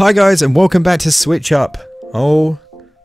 Hi guys and welcome back to Switch Up. Oh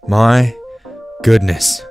my goodness.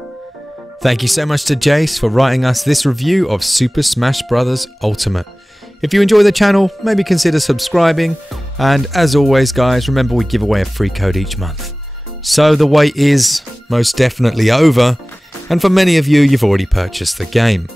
Thank you so much to Jace for writing us this review of Super Smash Bros. Ultimate. If you enjoy the channel, maybe consider subscribing and as always guys, remember we give away a free code each month. So the wait is most definitely over and for many of you you've already purchased the game.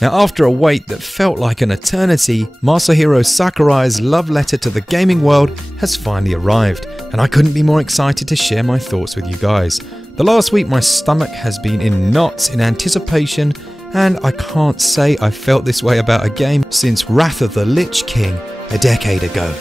Now, after a wait that felt like an eternity, Masahiro Sakurai's love letter to the gaming world has finally arrived, and I couldn't be more excited to share my thoughts with you guys. The last week, my stomach has been in knots in anticipation, and I can't say I felt this way about a game since Wrath of the Lich King a decade ago.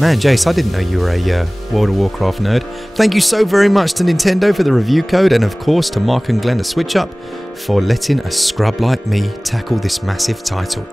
Man, Jace, I didn't know you were a uh, World of Warcraft nerd. Thank you so very much to Nintendo for the review code, and of course to Mark and Glen at Switch Up for letting a scrub like me tackle this massive title.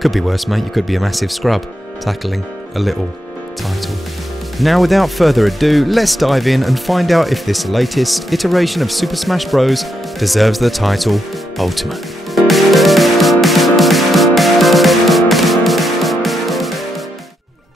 Could be worse, mate. You could be a massive scrub tackling a little title. Now, without further ado, let's dive in and find out if this latest iteration of Super Smash Bros. deserves the title Ultimate.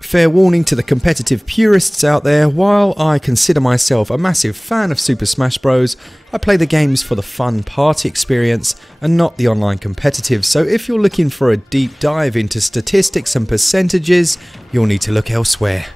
Fair warning to the competitive purists out there, while I consider myself a massive fan of Super Smash Bros, I play the games for the fun party experience and not the online competitive, so if you're looking for a deep dive into statistics and percentages, you'll need to look elsewhere.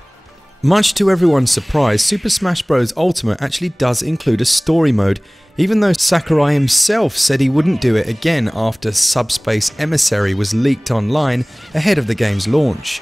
Much to everyone's surprise, Super Smash Bros. Ultimate actually does include a story mode, even though Sakurai himself said he wouldn't do it again after Subspace Emissary was leaked online ahead of the game's launch.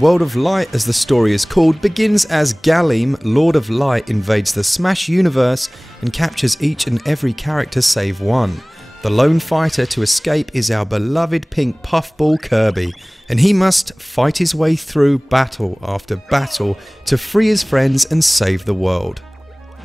World of Light, as the story is called, begins as Galeem, Lord of Light, invades the Smash universe and captures each and every character save one. The lone fighter to escape is our beloved pink puffball Kirby, and he must fight his way through battle after battle to free his friends and save the world.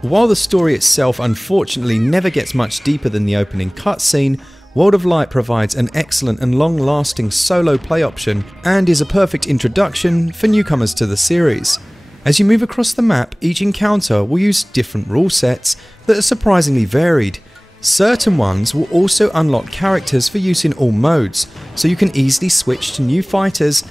While the story itself unfortunately never gets much deeper than the opening cutscene, World of Light provides an excellent and long lasting solo play option and is a perfect introduction for newcomers to the series. As you move across the map, each encounter will use different rule sets that are surprisingly varied. Certain ones will also unlock characters for use in all modes, so you can easily switch to new fighters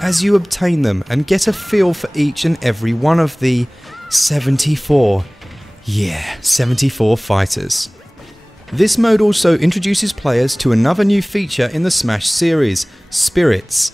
as you obtain them and get a feel for each and every one of the 74, yeah, 74 fighters. This mode also introduces players to another new feature in the Smash series, Spirits.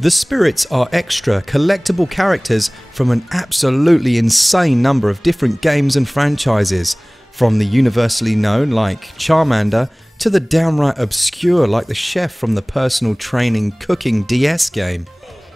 The Spirits are extra, collectible characters from an absolutely insane number of different games and franchises, from the universally known like Charmander to the downright obscure like the chef from the personal training cooking DS game.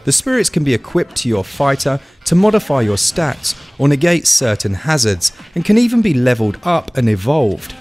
The spirits can be equipped to your fighter to modify your stats or negate certain hazards and can even be leveled up and evolved.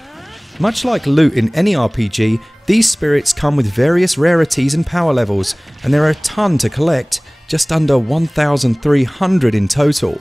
Much like loot in any RPG, these spirits come with various rarities and power levels, and there are a ton to collect, just under 1,300 in total.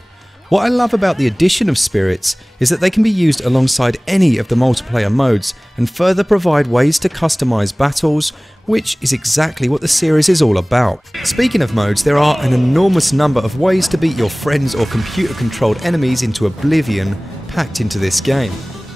What I love about the addition of spirits is that they can be used alongside any of the multiplayer modes and further provide ways to customize battles, which is exactly what the series is all about. Speaking of modes, there are an enormous number of ways to beat your friends or computer controlled enemies into oblivion packed into this game.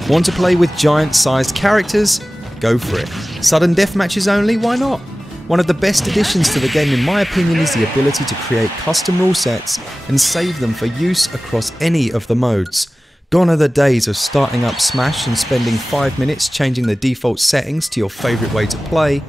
Want to play with giant sized characters? Go for it. Sudden death matches only? Why not? One of the best additions to the game in my opinion is the ability to create custom rule sets and save them for use across any of the modes. Gone are the days of starting up Smash and spending 5 minutes changing the default settings to your favourite way to play.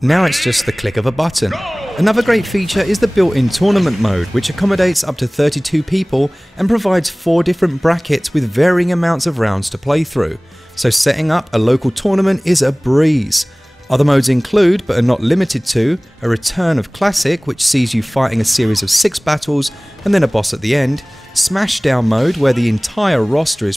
Now it's just the click of a button. Another great feature is the built-in tournament mode, which accommodates up to 32 people and provides four different brackets with varying amounts of rounds to play through, so setting up a local tournament is a breeze. Other modes include, but are not limited to, a return of Classic, which sees you fighting a series of six battles and then a boss at the end, Smashdown mode, where the entire roster is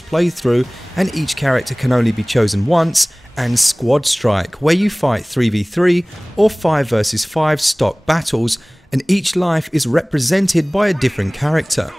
played through and each character can only be chosen once, and Squad Strike, where you fight 3v3 or 5 vs 5 stock battles, and each life is represented by a different character.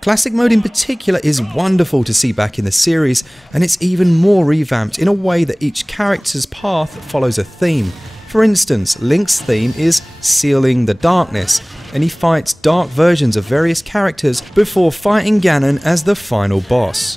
Classic mode in particular is wonderful to see back in the series, and it's even more revamped in a way that each character's path follows a theme. For instance, Link's theme is Sealing the Darkness, and he fights dark versions of various characters before fighting Ganon as the final boss.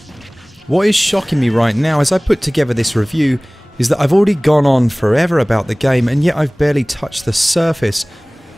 What is shocking me right now as I put together this review is that I've already gone on forever about the game and yet I've barely touched the surface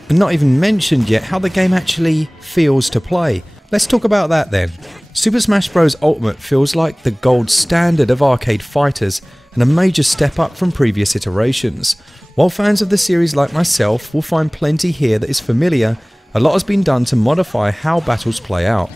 and not even mentioned yet how the game actually feels to play. Let's talk about that then. Super Smash Bros. Ultimate feels like the gold standard of arcade fighters and a major step up from previous iterations. While fans of the series like myself will find plenty here that is familiar, a lot has been done to modify how battles play out.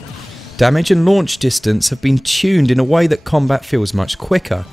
Damage and launch distance have been tuned in a way that combat feels much quicker,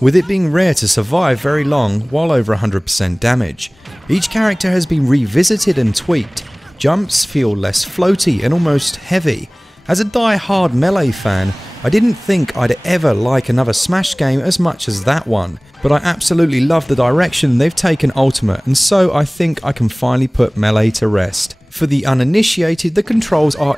with it being rare to survive very long while over 100% damage. Each character has been revisited and tweaked. Jumps feel less floaty and almost heavy. As a die-hard Melee fan, I didn't think I'd ever like another Smash game as much as that one, but I absolutely love the direction they've taken Ultimate and so I think I can finally put Melee to rest. For the uninitiated, the controls are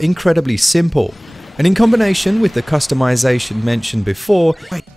incredibly simple, and in combination with the customization mentioned before,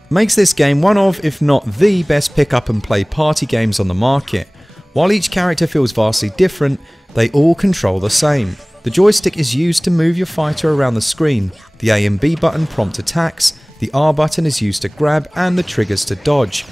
makes this game one of, if not the best pick up and play party games on the market. While each character feels vastly different, they all control the same. The joystick is used to move your fighter around the screen, the A and B button prompt attacks, the R button is used to grab and the triggers to dodge.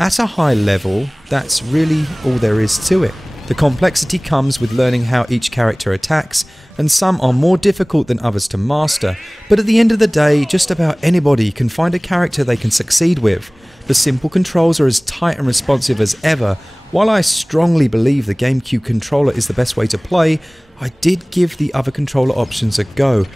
At a high level, that's really all there is to it. The complexity comes with learning how each character attacks, and some are more difficult than others to master, but at the end of the day, just about anybody can find a character they can succeed with. The simple controls are as tight and responsive as ever. While I strongly believe the GameCube controller is the best way to play, I did give the other controller options a go.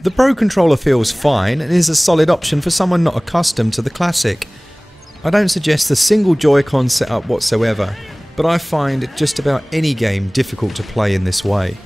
The Pro controller feels fine and is a solid option for someone not accustomed to the classic. I don't suggest a single Joy-Con setup whatsoever but I find just about any game difficult to play in this way.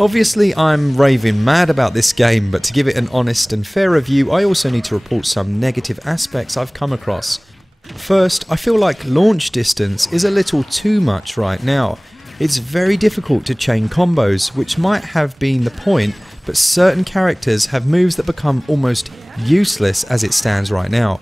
Obviously I'm raving mad about this game, but to give it an honest and fair review I also need to report some negative aspects I've come across. First, I feel like launch distance is a little too much right now. It's very difficult to chain combos, which might have been the point, but certain characters have moves that become almost useless as it stands right now.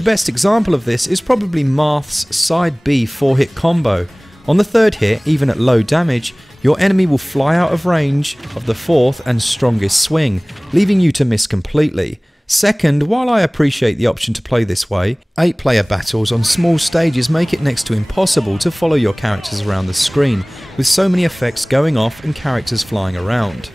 The best example of this is probably Marth's side B 4 hit combo. On the third hit, even at low damage, your enemy will fly out of range of the fourth and strongest swing, leaving you to miss completely. Second, while I appreciate the option to play this way, 8 player battles on small stages make it next to impossible to follow your characters around the screen, with so many effects going off and characters flying around.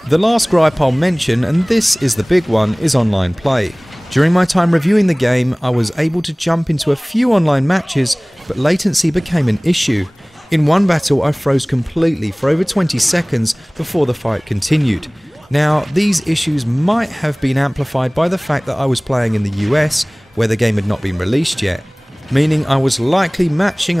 The last gripe I'll mention, and this is the big one, is online play. During my time reviewing the game, I was able to jump into a few online matches, but latency became an issue. In one battle, I froze completely for over 20 seconds before the fight continued. Now, these issues might have been amplified by the fact that I was playing in the US, where the game had not been released yet, meaning I was likely matching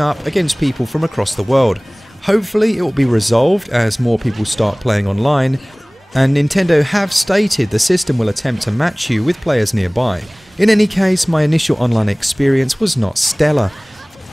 up against people from across the world. Hopefully, it will be resolved as more people start playing online, and Nintendo have stated the system will attempt to match you with players nearby. In any case, my initial online experience was not stellar,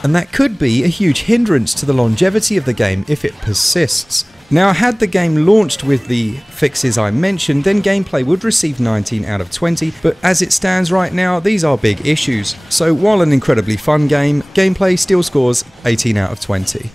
and that could be a huge hindrance to the longevity of the game if it persists. Now, had the game launched with the fixes I mentioned, then gameplay would receive 19 out of 20, but as it stands right now, these are big issues. So while an incredibly fun game, gameplay still scores 18 out of 20.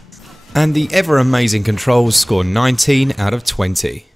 And the ever amazing controls score 19 out of 20.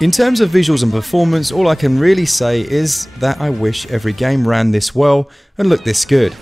In terms of visuals and performance, all I can really say is that I wish every game ran this well and looked this good.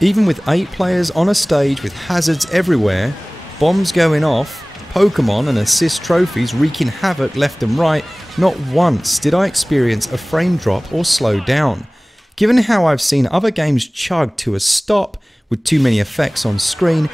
Even with 8 players on a stage with hazards everywhere, bombs going off, Pokemon and assist trophies wreaking havoc left and right, not once did I experience a frame drop or slow down. Given how I've seen other games chug to a stop with too many effects on screen,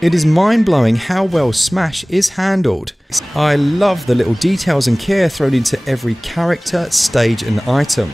it is mind blowing how well Smash is handled. I love the little details and care thrown into every character, stage and item.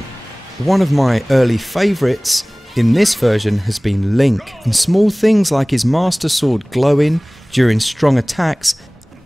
One of my early favourites in this version has been Link, and small things like his Master Sword glowing during strong attacks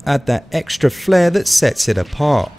add that extra flair that sets it apart.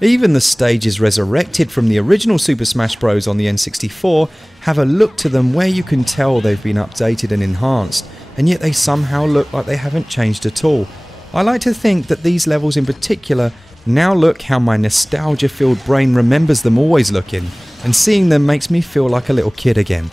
Even the stages resurrected from the original Super Smash Bros. on the N64 have a look to them where you can tell they've been updated and enhanced, and yet they somehow look like they haven't changed at all. I like to think that these levels in particular now look how my nostalgia filled brain remembers them always looking, and seeing them makes me feel like a little kid again.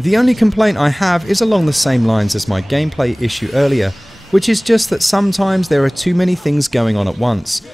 The only complaint I have is along the same lines as my gameplay issue earlier, which is just that sometimes there are too many things going on at once.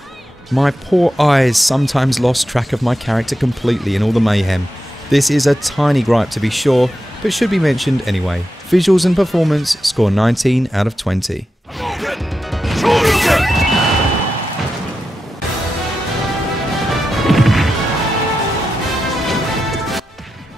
My poor eyes sometimes lost track of my character completely in all the mayhem. This is a tiny gripe to be sure, but should be mentioned anyway. Visuals and performance score 19 out of 20.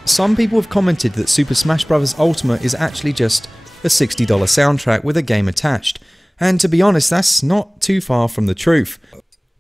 Some people have commented that Super Smash Bros. Ultimate is actually just a $60 soundtrack with a game attached, and to be honest, that's not too far from the truth.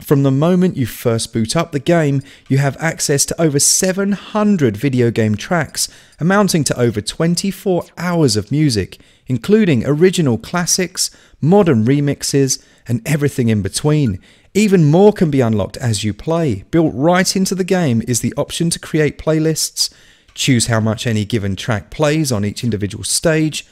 From the moment you first boot up the game, you have access to over 700 video game tracks, amounting to over 24 hours of music including original classics, modern remixes, and everything in between. Even more can be unlocked as you play. Built right into the game is the option to create playlists, choose how much any given track plays on each individual stage,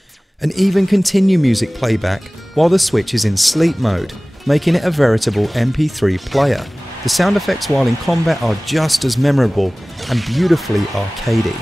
and even continue music playback while the Switch is in sleep mode making it a veritable MP3 player. The sound effects while in combat are just as memorable and beautifully arcadey.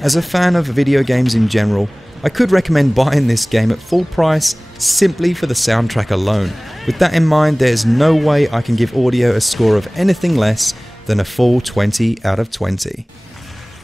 As a fan of video games in general, I could recommend buying this game at full price simply for the soundtrack alone. With that in mind, there's no way I can give audio a score of anything less than a full 20 out of 20.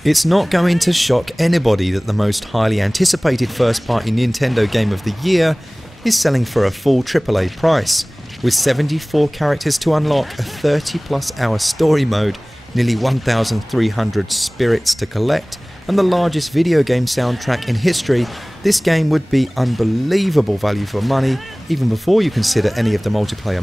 It's not going to shock anybody that the most highly anticipated first party Nintendo game of the year is selling for a full AAA price, with 74 characters to unlock, a 30 plus hour story mode, nearly 1,300 spirits to collect, and the largest video game soundtrack in history, this game would be unbelievable value for money even before you consider any of the multiplayer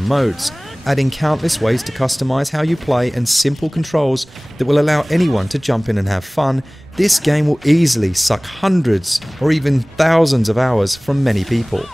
modes, adding countless ways to customize how you play and simple controls that will allow anyone to jump in and have fun, this game will easily suck hundreds or even thousands of hours from many people.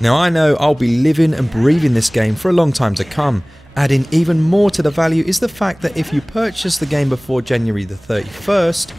Now I know I'll be living and breathing this game for a long time to come. Adding even more to the value is the fact that if you purchase the game before January the 31st,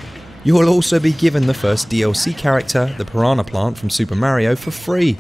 you will also be given the first DLC character, the Piranha Plant from Super Mario, for free.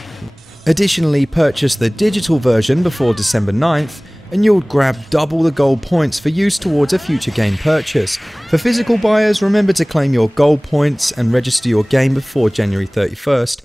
Additionally, purchase the digital version before December 9th, and you'll grab double the gold points for use towards a future game purchase. For physical buyers, remember to claim your gold points and register your game before January 31st,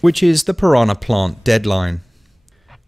which is the Piranha Plant deadline.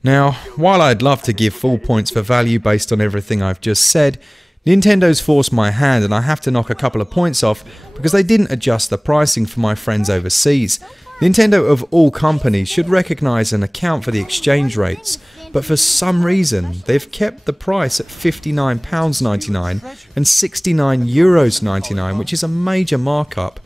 Now, while I'd love to give full points for value based on everything I've just said, Nintendo's forced my hand and I have to knock a couple of points off because they didn't adjust the pricing for my friends overseas. Nintendo of all companies should recognise and account for the exchange rates, but for some reason they've kept the price at £59.99 and €69.99 which is a major markup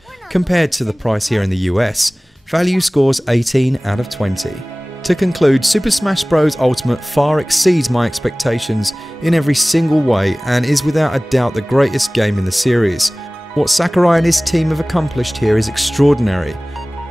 compared to the price here in the US. Value scores 18 out of 20. To conclude, Super Smash Bros. Ultimate far exceeds my expectations in every single way and is without a doubt the greatest game in the series. What Sakurai and his team have accomplished here is extraordinary.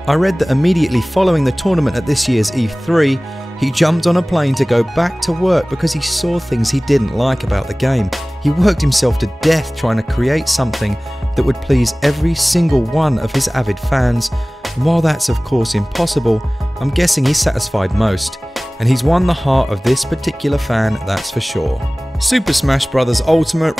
I read that immediately following the tournament at this year's E3, he jumped on a plane to go back to work because he saw things he didn't like about the game. He worked himself to death trying to create something that would please every single one of his avid fans and while that's of course impossible, I'm guessing he's satisfied most, and he's won the heart of this particular fan, that's for sure. Super Smash Bros. Ultimate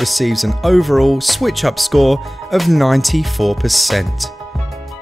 receives an overall switch up score of 94%.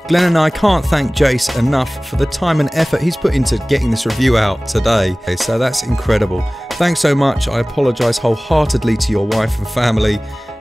Glen and I can't thank Jace enough for the time and effort he's put into getting this review out today, so that's incredible. Thanks so much, I apologise wholeheartedly to your wife and family,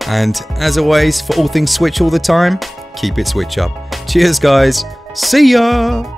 and as always, for all things Switch all the time, keep it Switch up. Cheers guys! See ya!